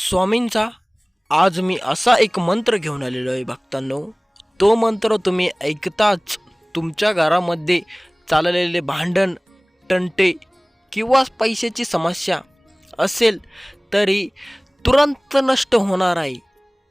स्वामींचा आज मी असा एक मंत्र घेऊन आलेलो आहे भक्तांनो. तो मंत्र तुम्ही ऐकताच तुमच्या घरामध्ये चाललेले भांडण टंटे किंवा पैशाची समस्या असेल तरी तुरंत नष्ट होणार आहे.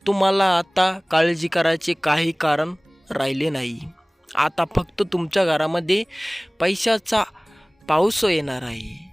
तुम्हाला आता काळजी करायचे काही कारण राहिले नाही. आता फक्त तुमच्या घरामध्ये पैशाचा पाऊस येणार आहे.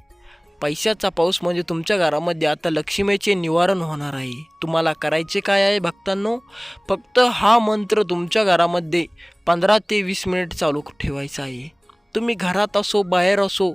पैशाचा पाऊस म्हणजे तुमच्या घरामध्ये आता लक्ष्मीचे निवारण होणार आहे. तुम्हाला करायचे काय आहे भक्तांनो? फक्त हा मंत्र तुमच्या घरामध्ये पंधरा ते वीस मिनिट चालू ठेवायचा आहे. तुम्ही घरात असो बाहेर असो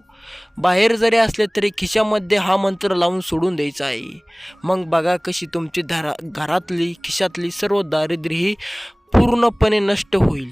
बाहेर जरी असले तरी खिशामध्ये हा मंत्र लावून सोडून द्यायचा आहे. मग बघा कशी तुमची धरा घरातली खिशातली सर्व दारिद्र्य ही पूर्णपणे नष्ट होईल.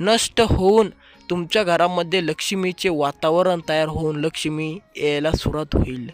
नष्ट होऊन तुमच्या घरामध्ये लक्ष्मीचे वातावरण तयार होऊन लक्ष्मी यायला सुरुवात होईल.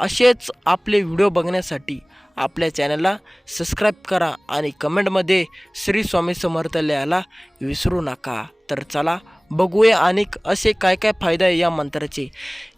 असेच आपले व्हिडिओ बघण्यासाठी आपल्या चॅनलला सबस्क्राईब करा आणि कमेंटमध्ये श्री स्वामी समर्थ लिहायला विसरू नका. तर चला बघूया आणि असे काय काय फायदे आहे या मंत्राचे.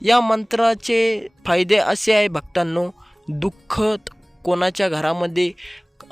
या मंत्राचे फायदे असे आहे भक्तांनो दुःख कोणाच्या घरामध्ये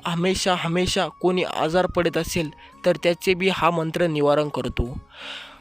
हमेशा हमेशा कोणी आजार पडत असेल तर त्याचे बी हा मंत्र निवारण करतो.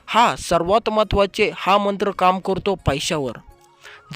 हा सर्वात महत्त्वाचे हा मंत्र काम करतो पैशावर.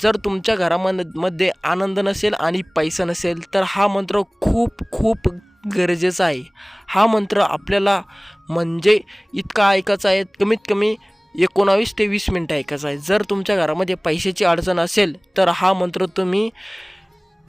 जर तुमच्या घरामध्ये आनंद नसेल आणि पैसा नसेल तर हा मंत्र खूप खूप गरजेचा आहे. हा मंत्र आपल्याला म्हणजे इतका ऐकायचा आहे कमीत कमी एकोणावीस ते वीस मिनटं ऐकायचं आहे. जर तुमच्या घरामध्ये पैशाची अडचण असेल तर हा मंत्र तुम्ही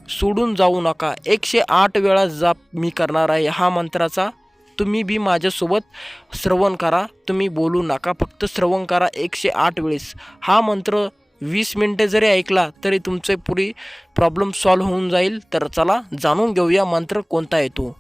सोडून जाऊ नका. एकशे आठ वेळा जाप मी करणार आहे. हा मंत्राचा तुम्ही बी माझ्यासोबत श्रवण करा. तुम्ही बोलू नका. फक्त श्रवण करा एकशे आठ वेळेस. हा मंत्र वीस मिनटे जरी ऐकला तरी तुमचे पुरी प्रॉब्लेम सॉल्व्ह होऊन जाईल. तर चला जाणून घेऊया मंत्र कोणता येतो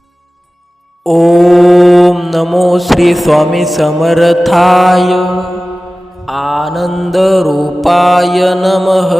ओम नमो श्री स्वामी समर्थाय. आनंद रूपाय नमः.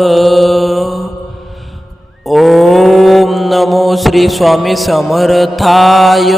ओम नमो श्री स्वामी समर्थाय.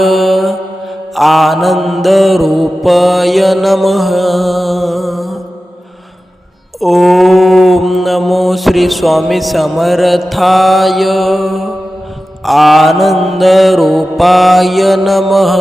आनंद नमः ओम नमो श्री स्वामी समर्थाय। आनंद नमः।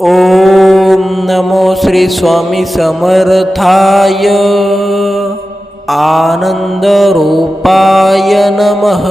ओम नमो श्री स्वामी समर्थाय। आनंद नमः।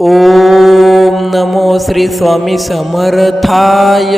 ओम नमो श्री स्वामी समर्थाय.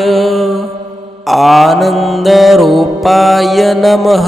आनंद रूपाय नमः.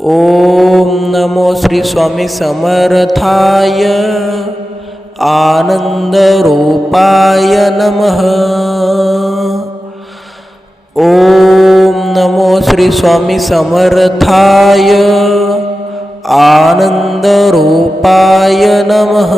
ओम नमो श्री स्वामी समर्थाय. आनंद रूपाय नमः. ओम नमो श्री स्वामी समर्थाय. आनंद नमः।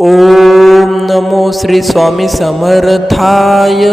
ओम नमो श्री स्वामी समर्थाय।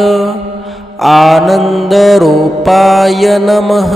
आनंद रूपाय नमः।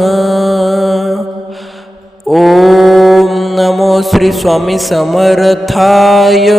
ओम नमो श्री स्वामी समर्थाय।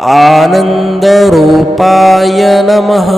आनंद नमः।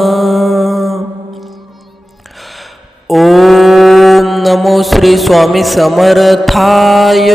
ओम नमो श्री स्वामी समर्थाय.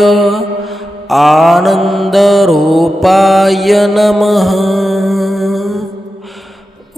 आनंद रूपाय नमः.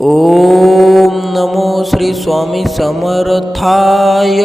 ओम नमो श्री स्वामी समर्थाय.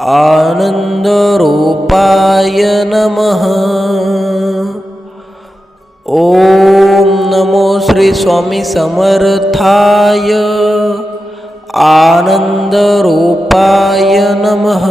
आनंद रूपाय नमः. ओम नमो श्री स्वामी समर्थाय. आनंद नमः।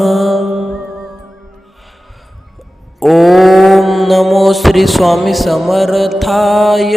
ओम नमो श्री स्वामी समर्थाय।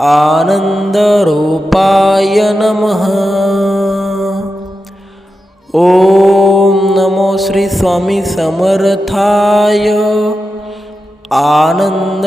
आनंद नमः। ओम नमो श्री स्वामी समर्थाय। आनंद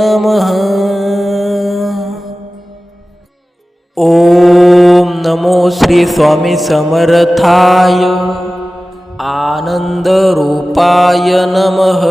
नमः। ओम नमो श्री स्वामी समर्थाय. आनंद रूपाय नमः.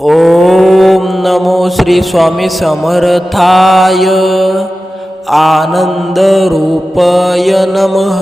ओम नमो श्री स्वामी समर्थाय. आनन्दरूपाय नमः.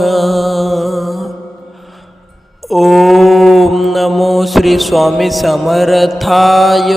ॐ नमो श्री स्वामी समर्थाय.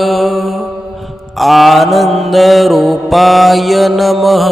आनन्दरूपाय नमः।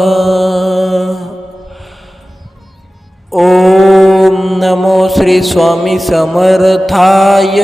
ॐ नमो श्री स्वामी समर्थाय।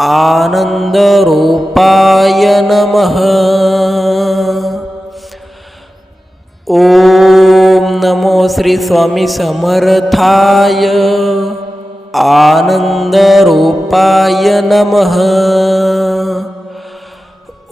आनन्दरूपाय नमः। ॐ नमो श्री स्वामी समर्थाय। आनन्दरूपाय नमः।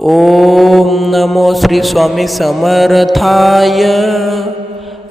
ॐ नमो श्री स्वामी समर्थाय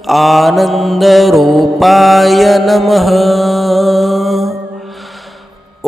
आनन्दरूपाय नमः।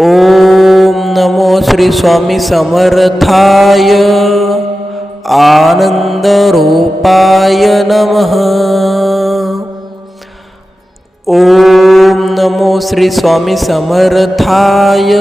ॐ नमो श्री स्वामी समर्थाय आनन्दरूपाय नमः। ॐ नमो श्री स्वामी समर्थाय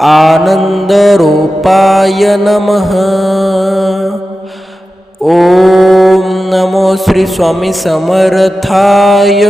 आनन्दरूपाय नमः। ॐ नमो श्री स्वामी समर्थाय।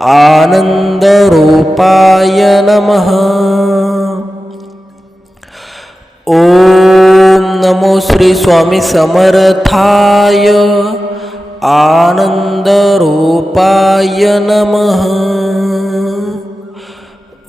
आनन्दरूपाय नमः। ॐ नमो श्री स्वामी समर्थाय। आनन्दरूपाय नमः।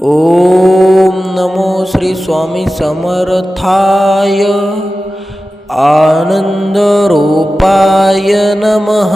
ॐ स्वामी समर्थाय. आनन्दरूपाय नमः.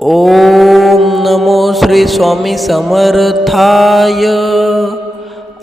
ॐ नमो श्री स्वामी समर्थाय.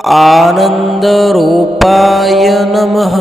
आनन्दरूपाय नमः.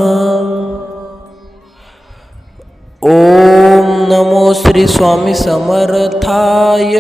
ॐ नमो श्री स्वामी समर्थाय.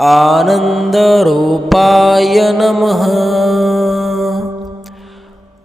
आनन्दरूपाय नमः।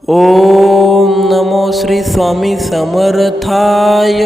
ॐ नमो श्री स्वामी समर्थाय।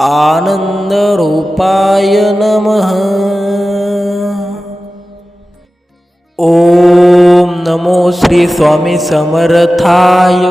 आनन्दरूपाय नमः। ॐ नमो श्री स्वामी समर्थाय।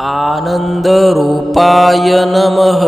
आनन्दरूपाय नमः।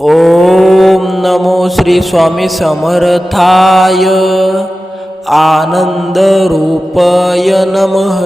ॐ नमो श्री स्वामी समर्थाय. आनन्दरूपाय नमः.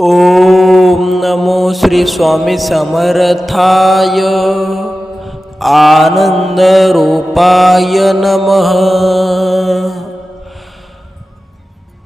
ॐ नमो श्री स्वामी समर्थाय. आनन्दरूपाय नमः.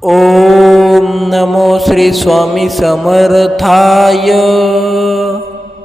ॐ नमो श्री स्वामी समर्थाय.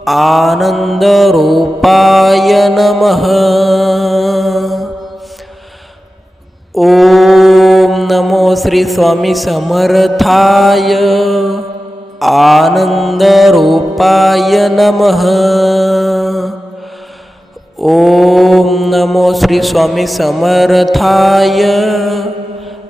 आनन्दरूपाय नमः। ॐ नमो श्री स्वामी समर्थाय। आनन्दरूपाय नमः। ॐ नमो श्री स्वामी समर्थाय।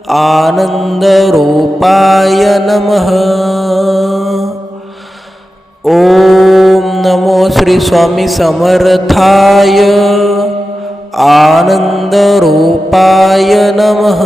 आनन्दरूपाय नमः। ॐ नमो श्री स्वामी समर्थाय. आनन्दरूपाय नमः.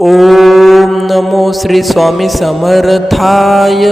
ॐ नमो श्री स्वामी समर्थाय.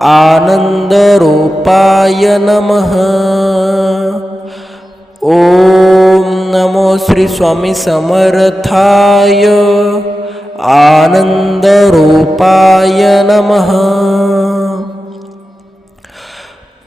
आनन्दरूपाय नमः. ॐ नमो श्री स्वामी समर्थाय. आनन्दरूपाय नमः.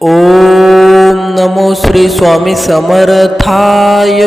ॐ नमो श्री स्वामी समर्थाय.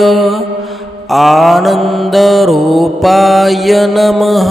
आनन्दरूपाय नमः.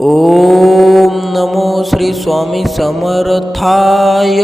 ॐ नमो श्री स्वामी समर्थाय.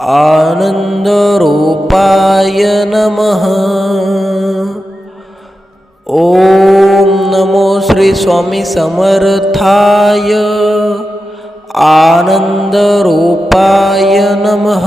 आनन्दरूपाय नमः. ॐ नमो श्री स्वामी समर्थाय. आनन्दरूपाय नमः।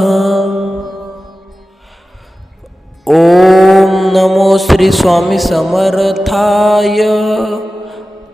ॐ नमो श्री स्वामी समर्थाय।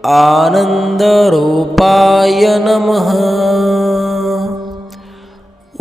आनन्दरूपाय नमः।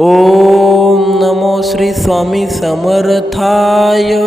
ॐ नमो श्री स्वामी समर्थाय।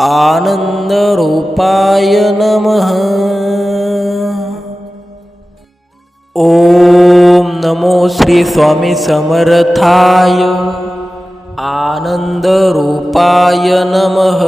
आनन्दरूपाय नमः। ओम श्री स्वामी समर्थाय. आनंद रूपाय नमः.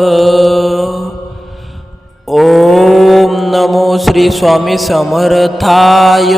ओम नमो श्री स्वामी समर्थाय.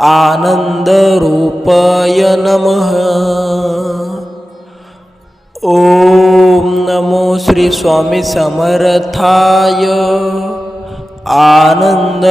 आनंद रूपाय नमः. ओम नमो श्री स्वामी समर्थाय. आनंद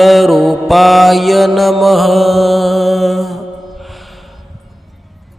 नमः.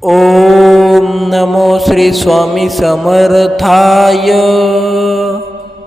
ओम नमो श्री स्वामी समर्थाय.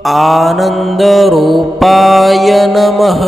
आनंद रूपाय नमः.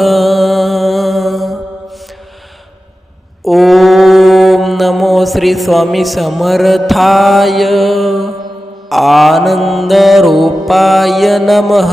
ओम नमो श्री स्वामी समर्थाय. आनंद रूपाय नमः.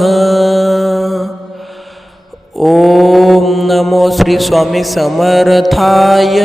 ओम नमो श्री स्वामी समर्थाय.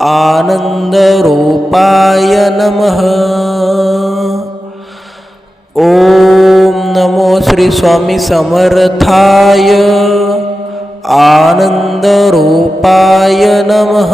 आनन्दरूपाय नमः। ओम नमो श्री स्वामी समर्थाय। आनंद नमः।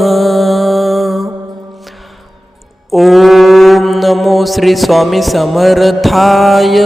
ओम नमो श्री स्वामी समर्थाय।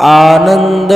आनंद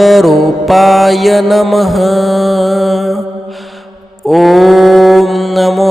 नमः।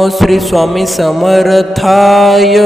श्री स्वामी समर्थाय.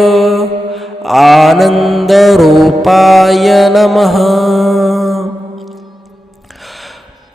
आनंद रूपाय नमः.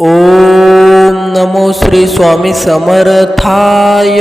ॐ नमो श्री स्वामी समर्थाय.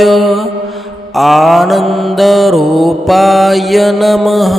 आनंद रूपाय नमः.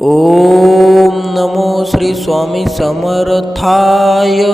ॐ नमो श्री स्वामी समर्थाय.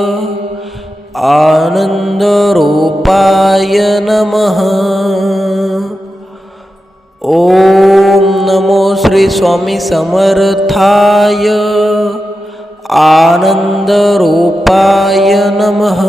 आनंद रूपाय नमः। ओम नमो श्री स्वामी समर्थाय। आनंद रूपाय नमः।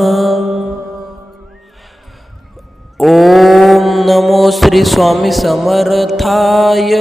ओम नमो श्री स्वामी समर्थाय।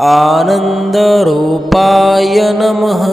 आनंद रूपाय नमः।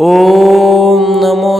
ओम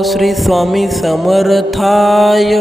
श्री स्वामी समर्थाय.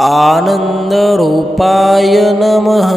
आनंद रूपाय नमः.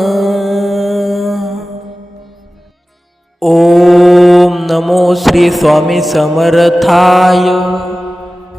ओम नमो श्री स्वामी समर्थाय.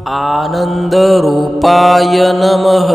आनंद रूपाय नमः.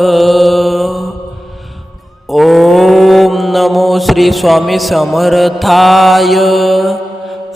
ओम नमो श्री स्वामी समर्थाय.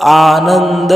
आनंद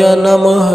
नमः।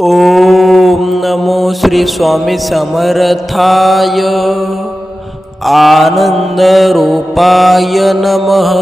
ओम नमो श्री स्वामी समर्थाय। आनंद रूपाय नमः।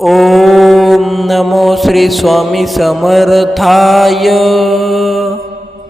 ओम नमो श्री स्वामी समर्थाय।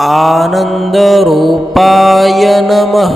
आनंद नमः।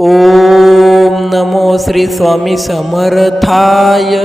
ओम नमो श्री स्वामी समर्थाय.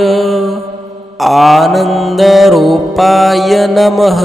आनंद रूपाय नमः.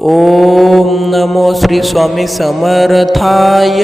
ओम नमो श्री स्वामी समर्थाय.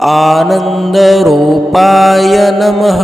आनंद रूपाय नमः.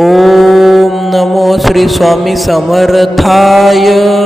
ओम नमो श्री स्वामी समर्थाय.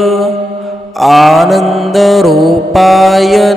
आनंद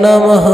नमः।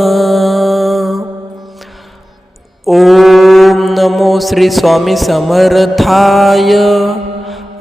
ओम नमो श्री स्वामी समर्थाय।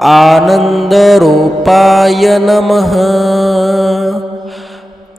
आनंद रूपाय नमः।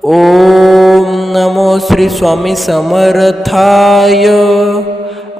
ओम नमो श्री स्वामी समर्थाय।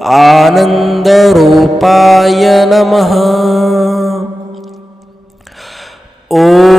आनन्दरूपाय नमः। ओम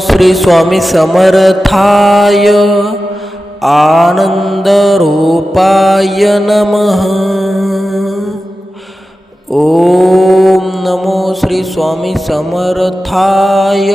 श्री स्वामी समर्थाय. आनंद रूपाय नमः. ओम नमो श्री स्वामी समर्थाय.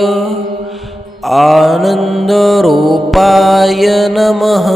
आनंद रूपाय नमः.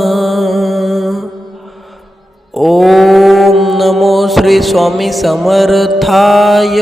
ओम नमो श्री स्वामी समर्थाय.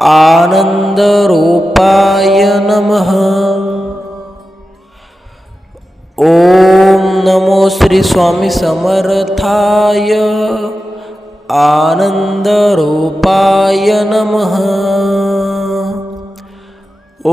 आनंद रूपाय नमः। ओम नमो श्री स्वामी समर्थाय। आनन्दरूपाय नमः। ॐ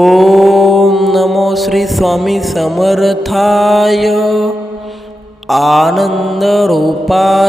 नमो श्री स्वामी समर्थाय। आनन्दरूपाय